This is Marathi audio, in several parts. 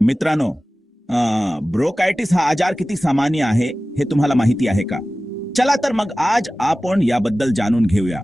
मित्रांनो ब्रोकायटिस हा आजार किती सामान्य आहे हे तुम्हाला माहिती आहे का? चला तर मग आज आपण याबद्दल जाणून घेऊया.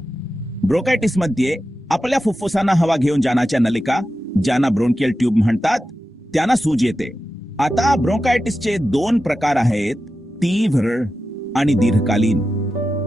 ब्रोकायटिसमध्ये आपल्या फुफ्फुसांना हवा घेऊन जाण्याच्या नलिका ज्यांना ब्रोंकियल ट्यूब म्हणतात त्यांना सूज येते. आता ब्रोकायटिसचे दोन प्रकार आहेत तीव्र आणि दीर्घकालीन.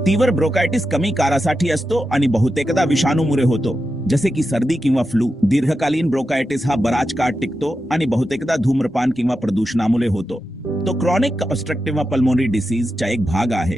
तीव्र ब्रोकायटिस कमी कारासाठी असतो आणि बहुतेकदा विषाणूमुळे होतो. जसे की सर्दी किंवा फ्लू दीर्घकालीन ब्रोकायटिस हा बराच काळ टिकतो आणि बहुतेकदा धूम्रपान किंवा प्रदूषणामुळे होतो. तो क्रॉनिक ऑस्ट्रक्टिव्ह पल्मोनरी डिसीजचा एक भाग आहे.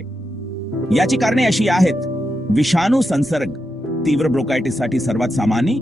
याची कारणे अशी आहेत विषाणू संसर्ग तीव्र ब्रोकायटिससाठी सर्वात सामान्य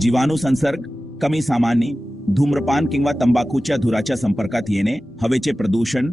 जीवाणू संसर्ग कमी सामान्य धूम्रपान किंवा तंबाखूच्या धुराच्या संपर्कात येणे हवेचे प्रदूषण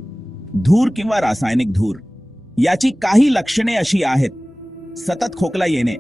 धूर किंवा रासायनिक धूर. याची काही लक्षणे अशी आहेत सतत खोकला येणे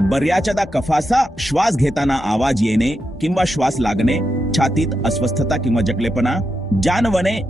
बऱ्याचदा कफासा श्वास घेताना आवाज येणे किंवा श्वास लागणे छातीत अस्वस्थता किंवा जकलेपणा जानवणे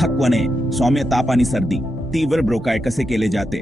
थकवणे सौम्य ताप आणि सर्दी तीव्र ब्रोकाय कसे केले जाते?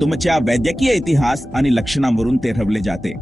तुमच्या वैद्यकीय इतिहास आणि लक्षणांवरून ते ठरवले जाते.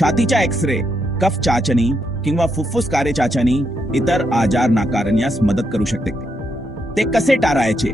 छातीच्या एक्सरे कफ चाचणी किंवा फुफ्फुस कार्य चाचणी इतर आजार नाकारण्यास मदत करू शकते. ते कसे टाळायचे?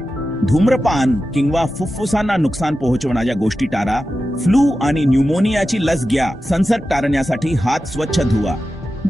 धूम्रपान किंवा फुफ्फुसांना नुकसान पोहोचवणाऱ्या गोष्टी टाळा फ्लू आणि न्यूमोनियाची लस घ्या. संसर्ग टाळण्यासाठी हात स्वच्छ धुवा.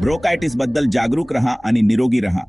ब्रोकायटिसबद्दल जागरूक रहा आणि निरोगी रहा.